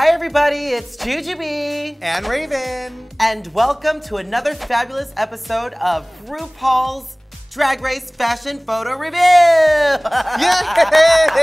Hi, everybody, it's Jujubee. And Raven. And welcome to another fabulous episode of RuPaul's Drag Race Fashion Photo RuView.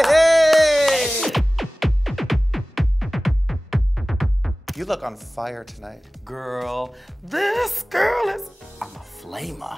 Yay! you look on fire tonight. Girl, this girl is. I'm a flamer.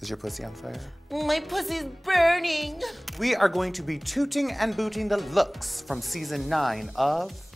Is your pussy on fire? My pussy's burning. We are going to be tooting and booting the looks from season nine of.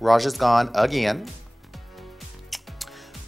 Raja's gone again.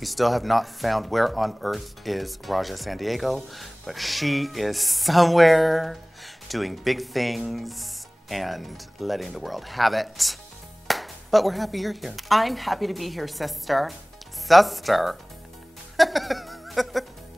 We still have not found where on earth is Raja San Diego, but she is somewhere doing big things and letting the world have it. But we're happy you're here. I'm happy to be here, sister. Sister.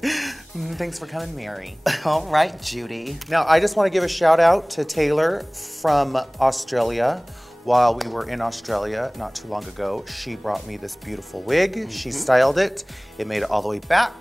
Thanks for coming, Mary. All right, Judy. Now, I just want to give a shout out to Taylor from Australia. While we were in Australia not too long ago, she brought me this beautiful wig. She mm-hmm. styled it. It made it all the way back.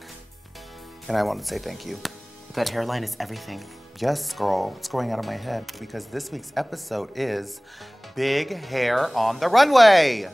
And I want to say thank you. That hairline is everything. Yes, girl, it's growing out of my head because this week's episode is Big Hair on the Runway.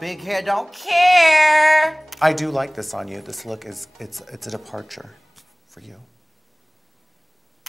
Big hair don't care. I do like this on you. This look is, it's, it's a departure for you.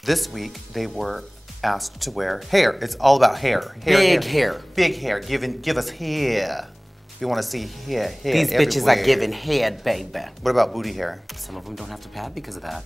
This week, they were asked to wear hair. It's all about hair. hair Big hair. Big hair. Give, us hair. If You want to see hair, hair These bitches are giving head, baby. What about booty hair? Some of them don't have to pad because of that.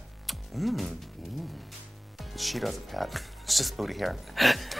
Mmm. She doesn't pat. It's just booty hair.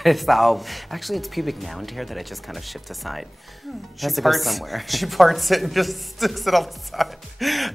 so, actually, it's pubic mound hair that I just kind of shift aside. Hmm. It has to go somewhere. She parts it and just sticks it on the side.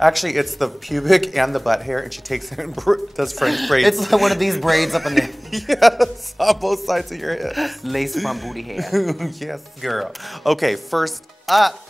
Actually, it's the pubic and the butt hair, and she takes it and br- does French braids. It's like one of these braids up in there. yes, on both sides of your hips. Lace front booty hair. yes, girl. Okay, first up,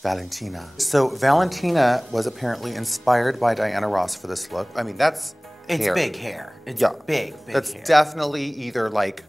Valentina. So Valentina was apparently inspired by Diana Ross for this look. I mean, that's It's hair. big hair. It's Yeah, big, big That's hair. definitely either like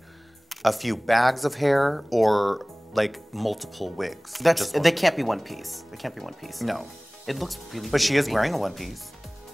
a few bags of hair or like multiple wigs. That's Just they can't be one piece. They can't be one piece. no. It looks really. But she is beefy. wearing a one piece.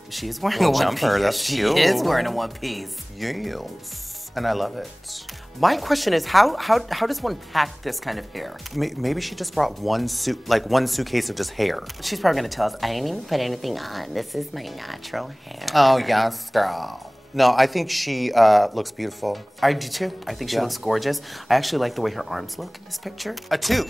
She is wearing Little a one jumper, piece. that's she cute. is wearing a one piece. Yes. And I love it. My question is, how how how does one pack this kind of hair? Maybe she just brought one suit, like one suitcase of just hair. She's probably gonna tell us, I didn't even put anything on. This is my natural hair. Oh yes, girl. No, I think she uh, looks beautiful. I do too. I think she Yeah. looks gorgeous. I actually like the way her arms look in this picture. A two.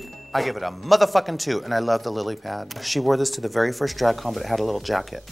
I give it a motherfucking two, and I love the lily pad. She wore this to the very first drag con, but it had a little jacket.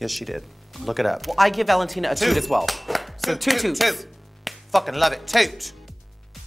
Yes, she did. Look it up. Well, I give Valentina a toot Toot. as well. So two toots. Toot. Fucking love it. Toot.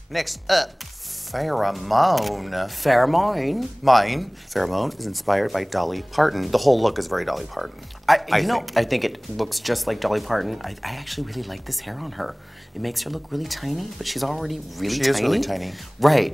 Next up, Farrah Moan. Pheromone. Mine, Farrah Moan, is inspired by Dolly Parton. The whole look is very Dolly Parton. I, you know, think. I think it looks just like Dolly Parton. I, I actually really like this hair on her. It makes her look really tiny, but she's already really She tiny. is really tiny. Right.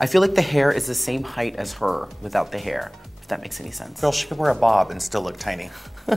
I feel like the hair is the same height as her without the hair, if that makes any sense. Girl, she could wear a bob and still look tiny.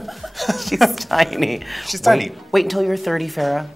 she's tiny. She's Wait- tiny. Wait until you're 30, Farrah.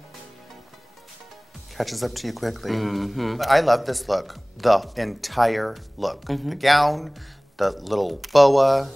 Catches up to you quickly. Mm-hmm. But I love this look. The entire look. Mm-hmm. The gown, the little boa,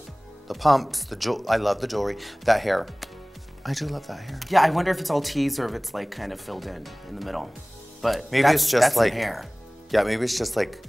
the pumps, the jewel. I love the jewelry. That hair. I do love that hair. Yeah, I wonder if it's all teased or if it's like kind of filled in in the middle. But Maybe it's just that's like hair. Yeah, maybe it's just like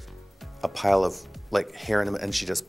a pile of like hair in the and she just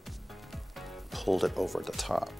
pulled it over the top.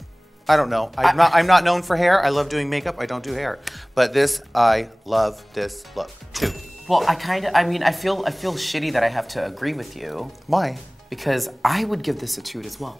I don't know. I'm not I'm not known for hair. I love doing makeup. I don't do hair. But this I love this look too. Well, I kind of, I mean, I feel, I feel shitty that I have to agree with you Why? because I would give this a toot as well.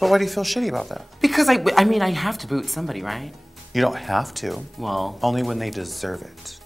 But why do you feel shitty about that? Because I, I mean, I have to boot somebody, right? You don't have to. Well, Only when they deserve it.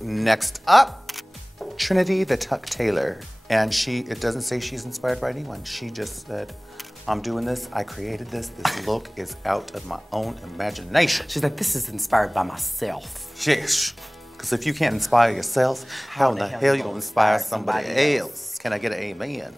Next up, Trinity the Tuck Taylor. And she, it doesn't say she's inspired by anyone. She just said, I'm doing this, I created this, this look is out of my own imagination. she's like, this is inspired by myself. Yes. Because if you can't inspire yourself, how, in the hell, you gonna inspire somebody, else? Can I get an amen?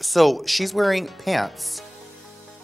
So she's wearing pants.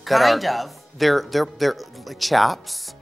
that Kind are- of. They're they're they're like chaps,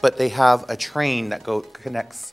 but they have a train that go connects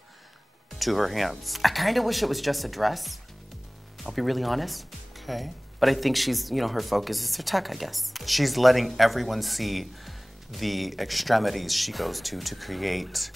to her hands. I kind of wish it was just a dress. I'll be really honest. Okay. But I think she's, you know, her focus is her tuck, I guess. She's letting everyone see the extremities she goes to to create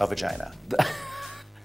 a vagina.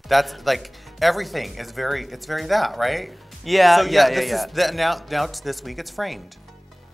That's like everything is very. It's very that right. Yeah, So yeah, yeah, this yeah. is the, now. Now it's this week it's framed.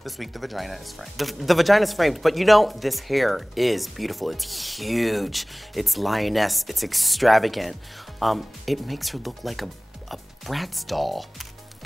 This week the vagina is framed. The, the is framed, but you know, this hair is beautiful. It's huge. It's lioness. It's extravagant. Um, it makes her look like a, a Bratz doll.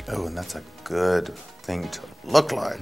Oh, and that's a good thing to look like.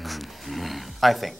I think.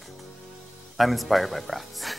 I'm inspired by brats.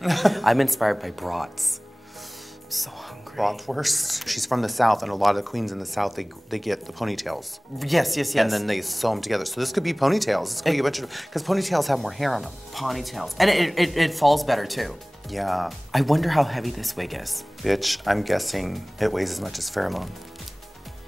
I'm inspired by brats. I'm so hungry. Bratwurst. She's from the South, and a lot of the queens in the South, they, they get the ponytails. Yes, yes, yes. And then they sew them together. So this could be ponytails. This could be a bunch of, because ponytails have more hair on them. ponytails, and it, it, it falls better too. Yeah. I wonder how heavy this wig is. Bitch, I'm guessing it weighs as much as Farrah Moan.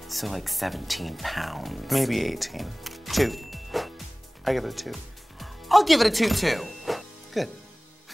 So like 17 pounds. Maybe 18. Two. I give it a two. I'll give it a two too. Good.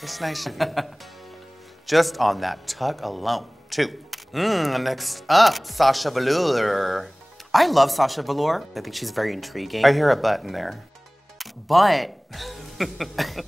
That's nice of you. Just on that tuck alone. too. Mmm, next up, Sasha Velour. I love Sasha Velour. I think she's very intriguing. I hear a button there. But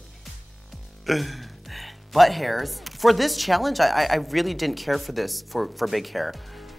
butt hairs for this challenge, I, I- I really didn't care for this for, for big hair.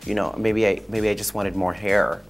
You know, maybe I maybe I just wanted more hair.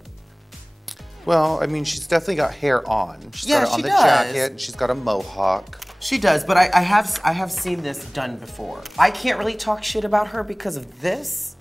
Well, I mean, she's definitely got hair on. She's Yeah, got it on she the does. jacket, and she's got a mohawk. She does, but I, I have I have seen this done before. I can't really talk shit about her because of this,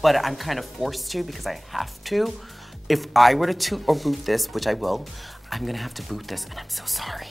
but I'm kind of forced to because I have to. If I were to toot or boot this, which I will, I'm gonna have to boot this, and I'm so sorry.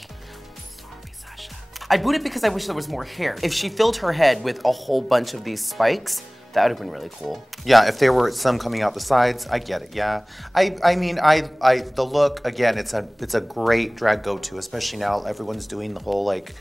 Sorry, Sasha. I boot it because I wish there was more hair. If she filled her head with a whole bunch of these spikes, that would have been really cool. Yeah, if there were some coming out the sides, I get it. Yeah, I, I mean, I, I, the look again, it's a, it's a great drag go-to, especially now everyone's doing the whole like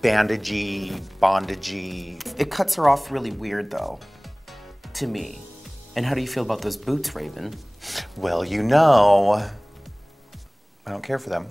bandagey, bondagey. It cuts her off really weird though, to me. And how do you feel about those boots, Raven? Well, you know, I don't care for them.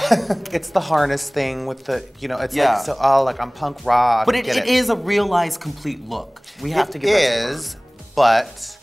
it's the harness thing with the, you know, it's Yeah. like so, oh, like I'm punk rock. But I it, it is a realized complete look. We have It to give to her. but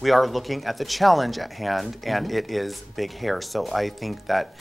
we are looking at the challenge at hand, and Mm-hmm. it is big hair. So I think that,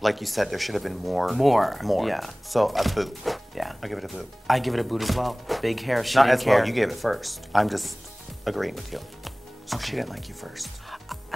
like you said, there should have been more. More, More. yeah. So a boot. Yeah. I give it a boot. I give it a boot as well. Big hair. She Not didn't as care. well. You gave it first. I'm just agreeing with you. So she didn't like you first.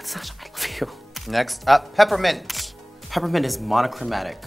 Sasha, I love you. Next up, peppermint. Peppermint is monochromatic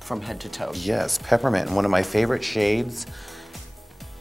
from head to toe. Yes, peppermint. One of my favorite shades,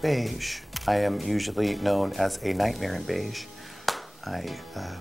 beige. I am usually known as a nightmare in beige. I, uh,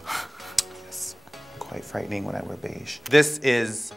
yes, quite frightening when I wear beige. This is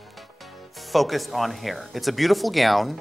focused on hair. It's a beautiful gown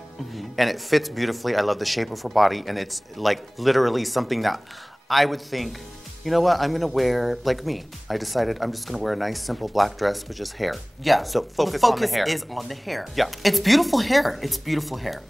and it fits beautifully. I love the shape of her body and it's like literally something that I would think, you know what, I'm gonna wear like me. I decided I'm just gonna wear a nice simple black dress with just hair. Yeah. So Well, focus, the on the focus hair. is on the hair. Yeah. It's beautiful hair. It's beautiful hair.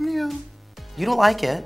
yeah. You don't like it.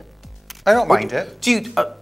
I don't mind it. Do you? Uh,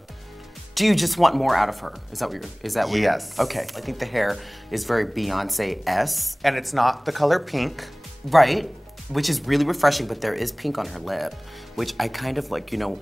do you just want more out of her? Is that what you're? Is that what? you're- Yes. Okay. I think the hair is very Beyonce s. And it's not the color pink. Right. Which is really refreshing, but there is pink on her lip, which I kind of like. You know,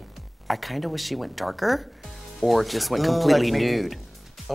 I kind of wish she went darker, or just went like completely maybe- nude.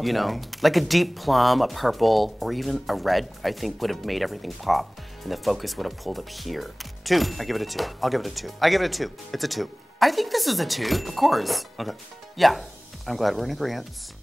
You know, like a deep plum, a purple, or even a red. I think would have made everything pop, and the focus would have pulled up here. Two. I give it a two. I'll give it a two. I give it a two. It's a two. I think this is a two, of course. Okay. Yeah. I'm glad we're in agreement.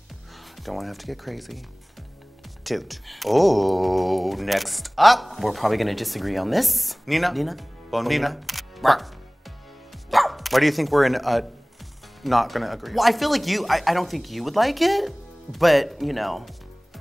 Don't want to have to get crazy. Toot. Oh, next up, We're probably gonna disagree on this. Nina. Nina. Bo'nina. Oh, Rawr. Why do you think we're in a not gonna agree? Well, I feel like you. I, I don't think you would like it, but you know,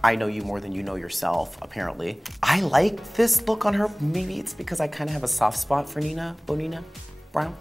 I know you more than you know yourself. Apparently, I like this look on her. Maybe it's because I kind of have a soft spot for Nina Bo'nina Brown.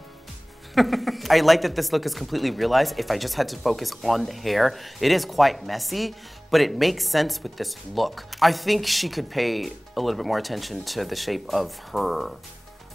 I like that this look is completely realized. If I just had to focus on the hair, it is quite messy, but it makes sense with this look. I think she could pay a little bit more attention to the shape of her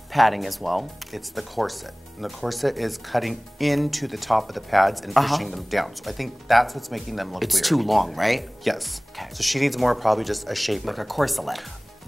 padding as well. It's the corset. And the corset is cutting into the top of the pads and pushing them down. So I think that's what's making them look Uh-huh. It's weird. too long, right? Yes. Okay. So she needs more, probably just a shape. Like a corselet.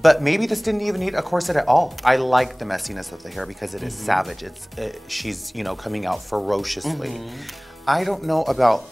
But maybe this didn't even need a corset at all. I like the messiness of the hair because it is Mm-hmm. savage. It's uh, she's you know coming out ferociously. Mm-hmm. I don't know about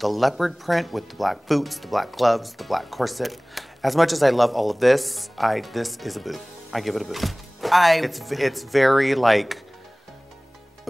the leopard print with the black boots, the black gloves, the black corset. As much as I love all of this, I this is a boot. I give it a boot. I It's it's very like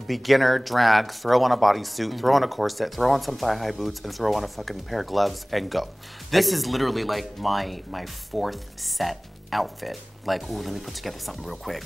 beginner drag, throw on a bodysuit, throw mm-hmm. on a corset, throw on some thigh high boots, and throw on a fucking pair of gloves and go. This is literally like my my fourth set outfit. Like, ooh, let me put together something real quick.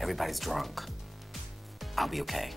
Everybody's drunk. I'll be okay.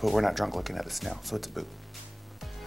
But we're not drunk looking at this now, so it's a boot.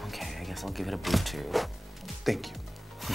Okay, I guess I'll give it a boot too. Thank you.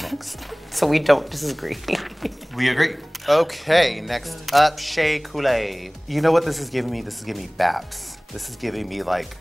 Next. So we don't disagree. we agree. Okay, next up, Shea Couleé. You know what this is giving me? This is giving me Baps. This is giving me like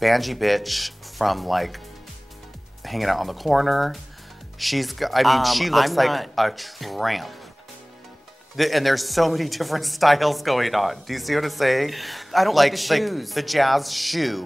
Banji bitch from like hanging out on the corner. She's, got, I mean, Um, she looks I'm like a tramp. And there's so many different styles going on. Do you see what I'm saying? I don't like the shoes. the jazz shoe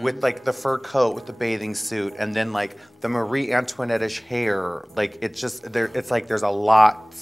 with like the fur coat with the bathing suit, and then like the Marie Antoinette-ish hair. Like it's just there. It's like there's a lot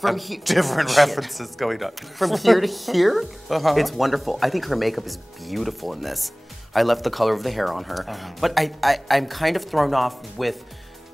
From here, different references going on. from here to here, Uh-huh. it's wonderful. I think her makeup is beautiful in this. I left the color of the hair on her, Uh-huh. but I, I I'm kind of thrown off with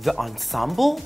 the ensemble,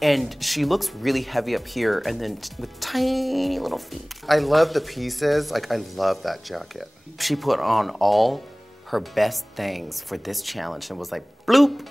and she looks really heavy up here, and then with tiny little feet. I love the pieces. Like I love that jacket. She put on all her best things for this challenge and was like, bloop.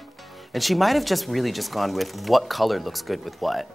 And she might have just really just gone with what color looks good with what.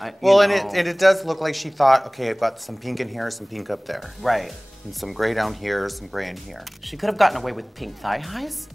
I- Well, and it and it does look like she thought, okay, I've got some pink in here, some pink up there, right. and some gray down here, some gray in here. She could have gotten away with pink thigh highs.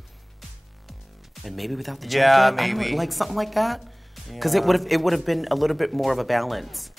And maybe without the Yeah, jacket. Know, maybe. like something like that. Because it would have it would have been a little bit more of a balance.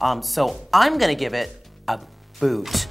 Um, so I'm gonna give it a boot.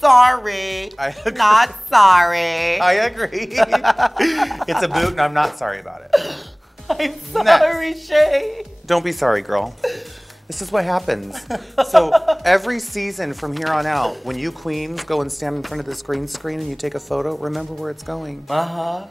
Sorry. I agree. Not sorry. I agree. it's a boot, and I'm not sorry about it. I'm sorry, Shea. Don't be sorry, girl. This is what happens. So every season from here on out, when you queens go and stand in front of this green screen and you take a photo, remember where it's going. Uh-huh.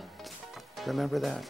Remember that.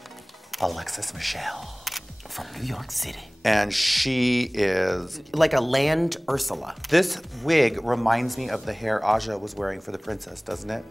Alexis Michelle. From New York City. And she is. Like a land Ursula. This wig reminds me of the hair Aja was wearing for the princess, doesn't it?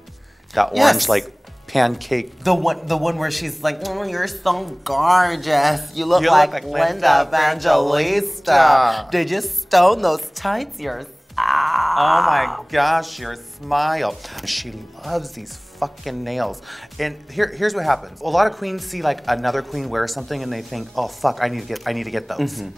That orange, Yes. like pancake. The one, the one where she's like, "Mm, "You're so gorgeous. You look You look like, like Linda Linda Evangelista. Evangelista. Did you stone those tights yourself?" Oh my gosh, your smile. She loves these fucking nails. And here, here's what happens. A lot of queens see like another queen wear something and they think, oh fuck, I need to get I need to get those. Mm-hmm.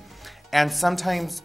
And sometimes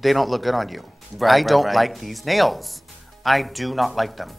they don't look good on you. Right, I right, don't right. like these nails. I do not like them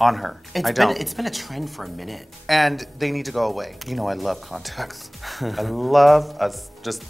on her. It's I don't. it's been a trend for a minute. and they need to go away. You know, I love contacts. I love us just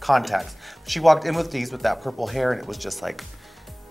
contacts. She walked in with these with that purple hair, and it was just like,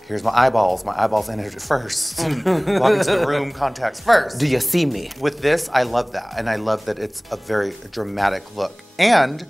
here's my eyeballs. My eyeballs entered first. Walk into the room, contacts first. Do you see me? With this, I love that, and I love that it's a very dramatic look. And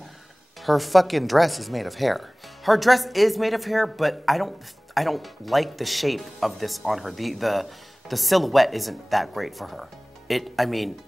her fucking dress is made of hair. Her dress is made of hair, but I don't I don't like the shape of this on her. The the the silhouette isn't that great for her. It I mean,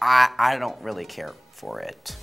I I don't really care for it.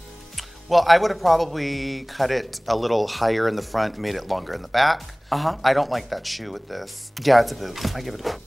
Well, I would have probably cut it a little higher in the front, made it longer in the back. Uh-huh. I don't like that shoe with this. Yeah, it's a boot. I give it a boot.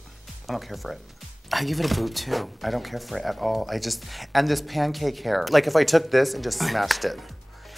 I don't care for it. I give it a boot too. I don't care for it at all. I just and this pancake hair. Like if I took this and just smashed it.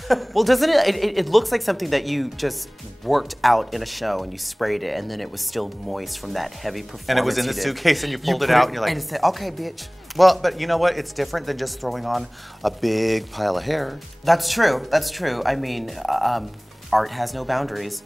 Well, doesn't it, it? It looks like something that you just worked out in a show and you sprayed it, and then it was still moist from that heavy performance. And it was in the did. suitcase and you pulled it put out and you're like- and it said, "Okay, bitch." Well, but you know what? It's different than just throwing on a big pile of hair. That's true. That's true. I mean, um, art has no boundaries,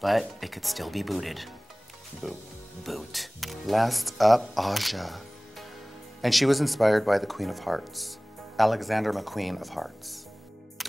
but it could still be booted. Boot. Boot. Last up, Aja. And she was inspired by the Queen of Hearts, Alexander McQueen of Hearts.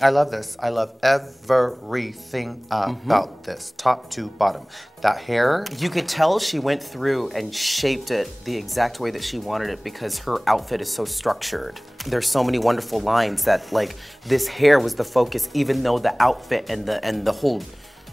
I love this. I love everything mm-hmm. about this, top to bottom. That hair, You could tell she went through and shaped it the exact way that she wanted it because her outfit is so structured. There's so many wonderful lines that like this hair was the focus, even though the outfit and the and the whole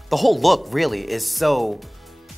the whole look really is so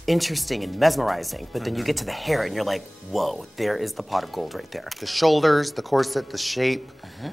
interesting and mesmerizing. But then you mm-hmm. get to the hair and you're like, whoa, there is the pot of gold right there. the shoulders, the corset, the shape. I,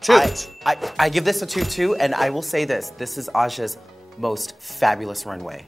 Toot. I, I give this a 2 2, and I will say this this is Aja's most fabulous runway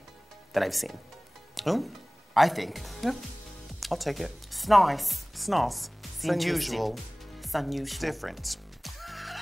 that I've seen. Oh, I think. yeah. I'll take it. It's nice. It's nice. It's interesting. unusual. It's unusual. different.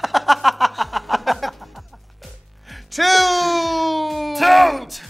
Toot!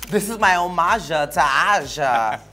This is my homage to Aja.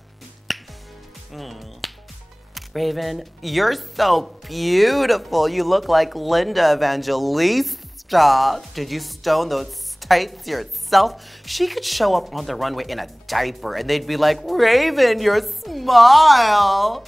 Raven, you're so beautiful. You look like Linda Evangelista. Did you stone those tights yourself? She could show up on the runway in a diaper and they'd be like, Raven, your smile.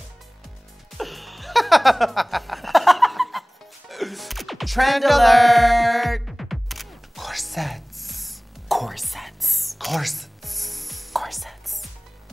Trend alert! Corsets. Corsets. Corsets. Corsets.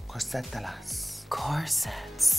Corsetelas. Corsets.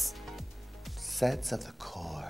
Sets of the core.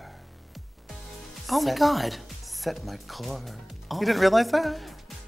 Oh my god. Set my core. Oh. You didn't realize that?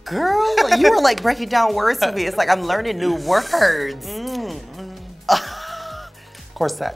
Girl, you were like breaking down words to me. It's like I'm learning new words. Mm-hmm. Corset.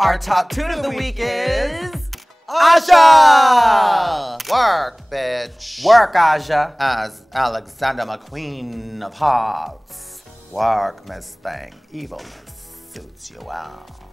Our top tune of the week is Aja. Work, bitch. Work, Aja. As Alexander McQueen of Hearts. Work, Miss Thing. Evilness suits you well.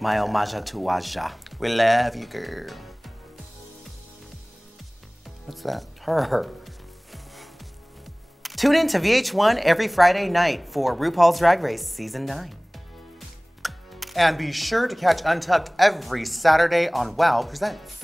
My homage to Aja. We love you, girl. What's that? Her. Tune in to VH1 every Friday night for RuPaul's Drag Race Season 9. And be sure to catch Untucked every Saturday on WOW Presents.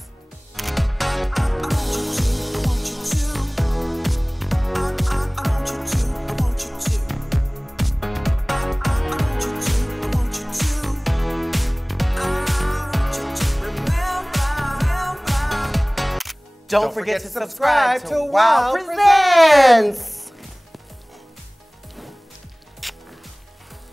Don't, forget, to subscribe to Wow Presents.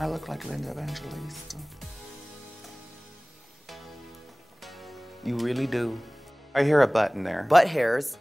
I look like Linda Evangelista. You really do. I hear a button there. Butt hairs